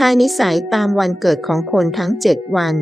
ทายนิสัยตามวันเกิดของคนทั้ง 7 วัน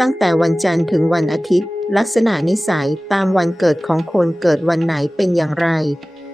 ตั้งแต่วันจันทร์ถึงวันอาทิตย์ ลักษณะนิสัยตามวันเกิดของคนเกิดวันไหนเป็นอย่างไร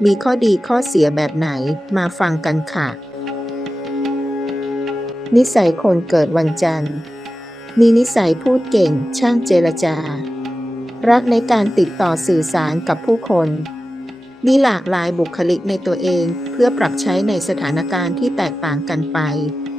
มีข้อดีข้อเสียแบบไหนมาฟังกันค่ะ นิสัยคนเกิดวันจันทร์ มีนิสัยพูดเก่ง ช่างเจรจา รักในการติดต่อสื่อสารกับผู้คนมีหลากหลายบุคลิกในตัวเองเพื่อปรับใช้ในสถานการณ์ที่แตกต่างกันไป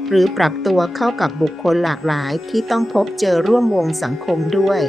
หรือปรับตัวเข้ากับบุคคลหลากหลายที่ต้องพบเจอร่วมวงสังคมด้วย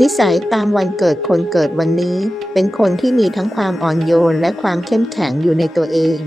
นิสัยตามวันเกิดคนเกิดวันนี้ เป็นคนที่มีทั้งความอ่อนโยนและความเข้มแข็งอยู่ในตัวเอง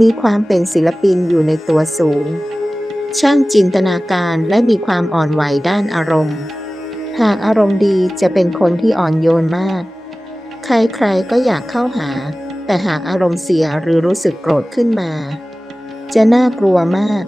มีความเป็นศิลปินอยู่ในตัวสูง ช่างจินตนาการและมีความอ่อนไหวด้านอารมณ์ หากอารมณ์ดีจะเป็นคนที่อ่อนโยนมาก ใครๆก็อยากเข้าหา แต่หากอารมณ์เสียหรือรู้สึกโกรธขึ้นมา จะน่ากลัวมาก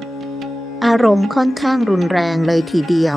อารมณ์ค่อนข้างรุนแรงเลยทีเดียว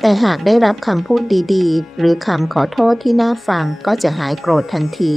แต่หากได้รับคำพูดดีๆ หรือคำขอโทษที่น่าฟังก็จะหายโกรธทันที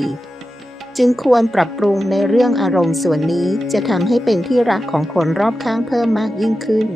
จึงควรปรับปรุงในเรื่องอารมณ์ส่วนนี้จะทำให้เป็นที่รักของคนรอบข้างเพิ่มมากยิ่งขึ้น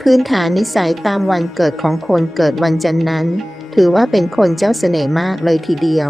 พื้นฐานนิสัยตามวันเกิดของคนเกิดวันจันทร์นั้น ถือว่าเป็นคนเจ้าเสน่ห์มากเลยทีเดียว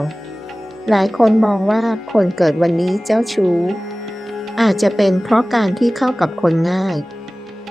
หลายคนมองว่าคนเกิดวันนี้เจ้าชู้ อาจจะเป็นเพราะการที่เข้ากับคนง่าย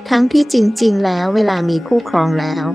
ทั้งที่จริงๆ แล้วเวลามีคู่ครองแล้ว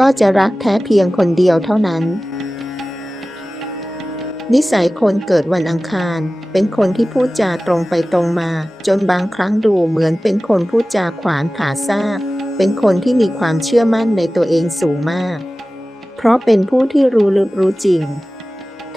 ก็จะรักแท้เพียงคนเดียวเท่านั้น นิสัยคนเกิดวันอังคาร เป็นคนที่พูดจาตรงไปตรงมา จนบางครั้งดูเหมือนเป็นคนพูดจาขวานผ่าซากเป็นคนที่มีความเชื่อมั่นในตัวเองสูงมาก เพราะเป็นผู้ที่รู้ลึกรู้จริง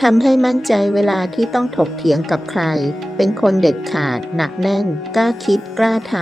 ทำให้มั่นใจเวลาที่ต้องถกเถียงกับใคร เป็นคนเด็ดขาด หนักแน่น กล้าคิดกล้าท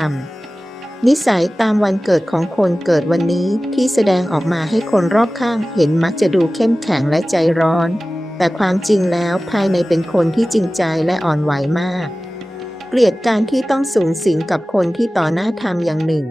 ำ นิสัยตามวันเกิดของคนเกิดวันนี้ที่แสดงออกมาให้คนรอบข้างเห็นมักจะดูเข้มแข็งและใจร้อน แต่ความจริงแล้วภายในเป็นคนที่จริงใจและอ่อนไหวมาก เกลียดการที่ต้องสูงสิงกับคนที่ต่อหน้าทำอย่างหนึ่ง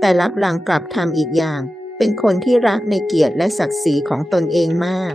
แต่รับหลังกลับทำอีกอย่าง เป็นคนที่รักในเกียรติและศักดิ์ศรีของตนเองมาก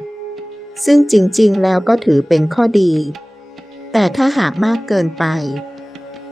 ซึ่งจริงๆ แล้วก็ถือเป็นข้อดี แต่ถ้าหากมากเกินไป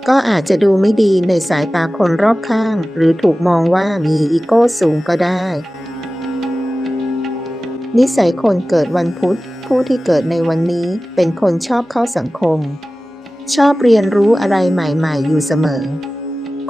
ก็อาจจะดูไม่ดีในสายตาคนรอบข้าง หรือถูกมองว่ามีอีโก้สูงก็ได้ นิสัยคนเกิดวันพุธ ผู้ที่เกิดในวันนี้เป็นคนชอบเข้าสังคม ชอบเรียนรู้อะไรใหม่ๆ อยู่เสมอ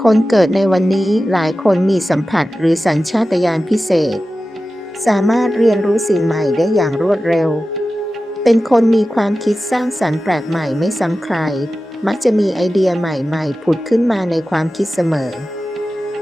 คนเกิดในวันนี้หลายคนมีสัมผัสหรือสัญชาตญาณพิเศษ สามารถเรียนรู้สิ่งใหม่ได้อย่างรวดเร็ว เป็นคนมีความคิดสร้างสรรค์แปลกใหม่ไม่ซ้ำใคร มักจะมีไอเดียใหม่ๆ ผุดขึ้นมาในความคิดเสมอ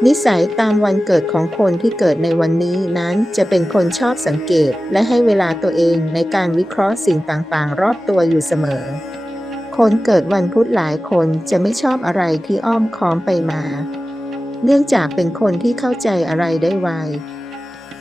นิสัยตามวันเกิดของคนที่เกิดในวันนี้นั้นจะเป็นคนชอบสังเกต และให้เวลาตัวเองในการวิเคราะห์สิ่งต่างๆ รอบตัวอยู่เสมอ คนเกิดวันพุธหลายคนจะไม่ชอบอะไรที่อ้อมค้อมไปมา เนื่องจากเป็นคนที่เข้าใจอะไรได้ไว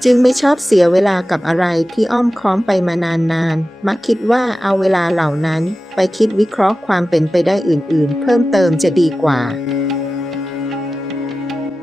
จึงไม่ชอบเสียเวลากับอะไรที่อ้อมค้อมไปมานานๆ มักคิดว่าเอาเวลาเหล่านั้นไปคิดวิเคราะห์ความเป็นไปได้อื่นๆ เพิ่มเติมจะดีกว่า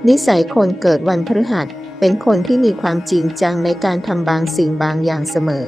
นิสัยคนเกิดวันพฤหัสเป็นคนที่มีความจริงจังในการทำบางสิ่งบางอย่างเสมอ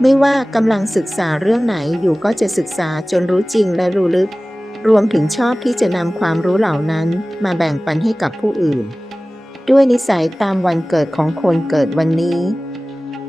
ไม่ว่ากำลังศึกษาเรื่องไหนอยู่ก็จะศึกษาจนรู้จริงและรู้ลึก รวมถึงชอบที่จะนำความรู้เหล่านั้นมาแบ่งปันให้กับผู้อื่น ด้วยนิสัยตามวันเกิดของคนเกิดวันนี้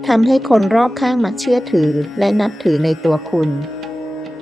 ทำให้คนรอบข้างมักเชื่อถือและนับถือในตัวคุณ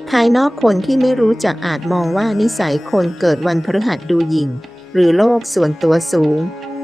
ภายนอกคนที่ไม่รู้จักอาจมองว่านิสัยคนเกิดวันพฤหัสดูหยิ่ง หรือโลกส่วนตัวสูง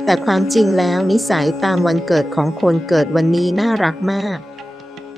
แต่ความจริงแล้วนิสัยตามวันเกิดของคนเกิดวันนี้น่ารักมาก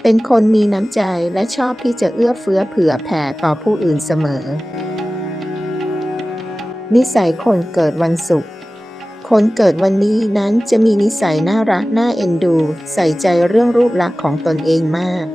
เป็นคนมีน้ำใจและชอบที่จะเอื้อเฟื้อเผื่อแผ่ต่อผู้อื่นเสมอ นิสัยคนเกิดวันศุกร์ คนเกิดวันนี้นั้นจะมีนิสัยน่ารักน่าเอ็นดู ใส่ใจเรื่องรูปลักษณ์ของตนเองมาก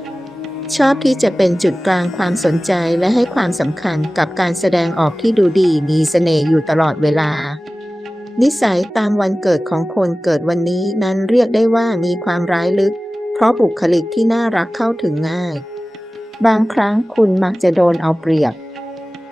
ชอบที่จะเป็นจุดกลางความสนใจและให้ความสำคัญกับการแสดงออกที่ดูดีมีเสน่ห์อยู่ตลอดเวลา นิสัยตามวันเกิดของคนเกิดวันนี้นั้นเรียกได้ว่ามีความร้ายลึก เพราะบุคลิกที่น่ารักเข้าถึงง่าย บางครั้งคุณมักจะโดนเอาเปรียบ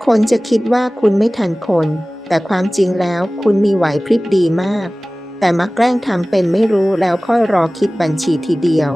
คนจะคิดว่าคุณไม่ทันคน แต่ความจริงแล้วคุณมีไหวพริบดีมาก แต่มักแกล้งทำเป็นไม่รู้แล้วค่อยรอคิดบัญชีทีเดียว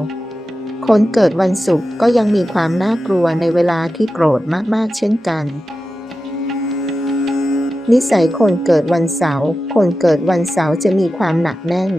คนเกิดวันศุกร์ก็ยังมีความน่ากลัวในเวลาที่โกรธมากๆเช่นกัน นิสัยคนเกิดวันเสาร์ คนเกิดวันเสาร์จะมีความหนักแน่น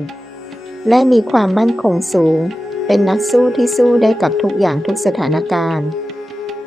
และมีความมั่นคงสูง เป็นนักสู้ที่สู้ได้กับทุกอย่างทุกสถานการณ์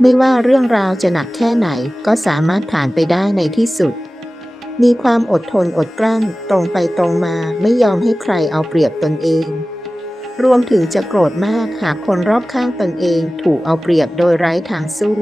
ไม่ว่าเรื่องราวจะหนักแค่ไหนก็สามารถผ่านไปได้ในที่สุด มีความอดทนอดกลั้นตรงไปตรงมาไม่ยอมให้ใครเอาเปรียบตนเอง รวมถึงจะโกรธมากหากคนรอบข้างตนเองถูกเอาเปรียบโดยไร้ทางสู้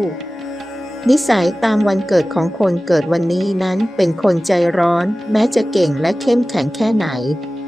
นิสัยตามวันเกิดของคนเกิดวันนี้นั้นเป็นคนใจร้อน แม้จะเก่งและเข้มแข็งแค่ไหน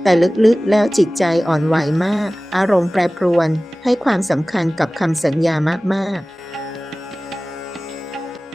แต่ลึกๆแล้วจิตใจอ่อนไหวมาก อารมณ์แปรปรวน ให้ความสำคัญกับคำสัญญามากๆ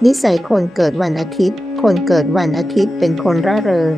นิสัยคนเกิดวันอาทิตย์ คนเกิดวันอาทิตย์เป็นคนร่าเริง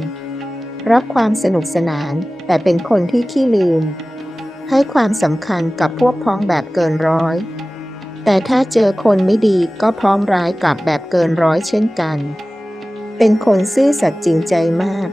รักความสนุกสนานแต่เป็นคนที่ขี้ลืม ให้ความสำคัญกับพวกพ้องแบบเกินร้อย แต่ถ้าเจอคนไม่ดีก็พร้อมร้ายกลับแบบเกินร้อยเช่นกัน เป็นคนซื่อสัตย์จริงใจมาก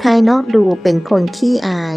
ภายนอกดูเป็นคนขี้อาย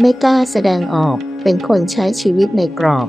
ไม่กล้าแสดงออกเป็นคนใช้ชีวิตในกรอบ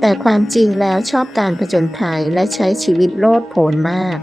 แต่ความจริงแล้วชอบการผจญภัยและใช้ชีวิตโลดโผนมาก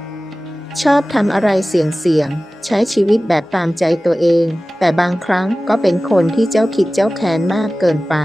ชอบทำอะไรเสี่ยงๆ ใช้ชีวิตแบบตามใจตัวเอง แต่บางครั้งก็เป็นคนที่เจ้าคิดเจ้าแค้นมากเกินไป